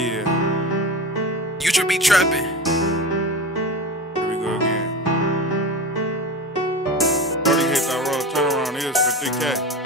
Yeah. You should be trapping. Here we go again. 30 Already hit that turn around. Here's 50K.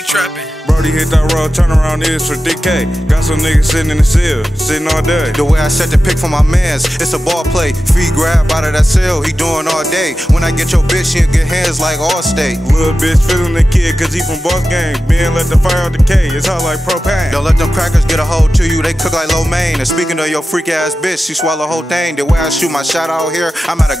Trapping. Brody hit that road, turn around is for DK. Got some niggas sitting in the cell, sitting all day. The way I set the pick for my mans, it's a ball play. Feet grab out of that cell, he doing all day. When I get your bitch, she'll get hands like Allstate. Little bitch feeling the kid, cause he from boss gang. Being let the fire out the decay, it's hot like propane. Don't let them crackers get a hold to you, they cook like lo mein. And speaking of your freak ass bitch, she swallow whole thing. The way I shoot my shot out here, I'm at a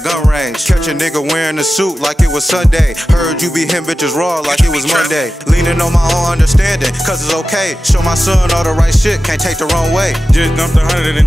gun range. Catch a nigga wearing a suit like it was Sunday. Heard you be him bitches raw like it was Monday. Leaning on my own understanding, cause it's okay. Show my son all the right shit, can't take the wrong way. Just dumped 112,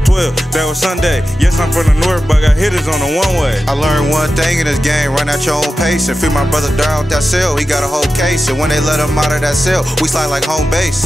that was Sunday. Yes, I'm from the north, but I got hitters on the one way. I learned one thing in this game, run at your own pace. And free my brother down with that cell, he got a whole case. And when they let him out of that cell, we slide like home base.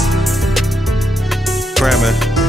Cramming.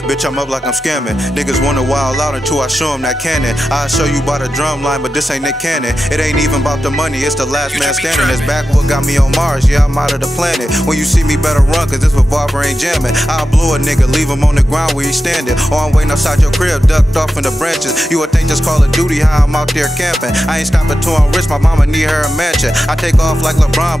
Bitch, I'm up like I'm scamming. Niggas wanna wild out until I show them that cannon. I'll show you by the drum line, but this ain't Nick Cannon. It ain't even about the money, it's the last You man standing. This trapping. back what got me on Mars, yeah, I'm out of the planet. When you see me, better run, cause this revolver ain't jamming. I'll blow a nigga, leave him on the ground where he standing. Or I'm waiting outside your crib, ducked off in the branches. You would think just Call of Duty, how I'm out there camping. I ain't stopping till I'm rich, my mama need her a mansion. I take off like LeBron,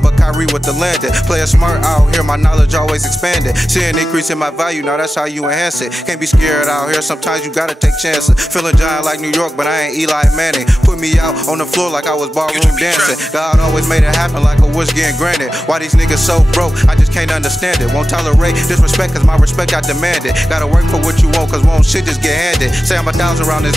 but Kyrie with the landing. Play it smart out here, my knowledge always expanding. Seeing increase in my value, now that's how you enhance it. Can't be scared out here, sometimes you gotta take chances. Feeling giant like New York, but I ain't Eli Manning. Put me out on the floor like I was ballroom dancing. God always made it happen like a wish getting granted. Why these niggas so broke? I just can't understand it. Won't tolerate disrespect, cause my respect I demand it. Gotta work for what you want, cause won't shit just get handed. Say I'm a thousand around this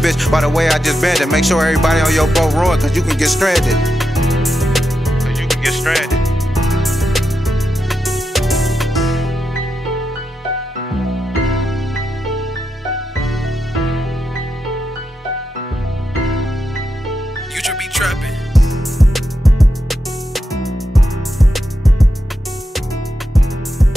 bitch, by the way I just banned it. Make sure everybody on your boat rowing, cause you can get stranded. Cause you can get stranded.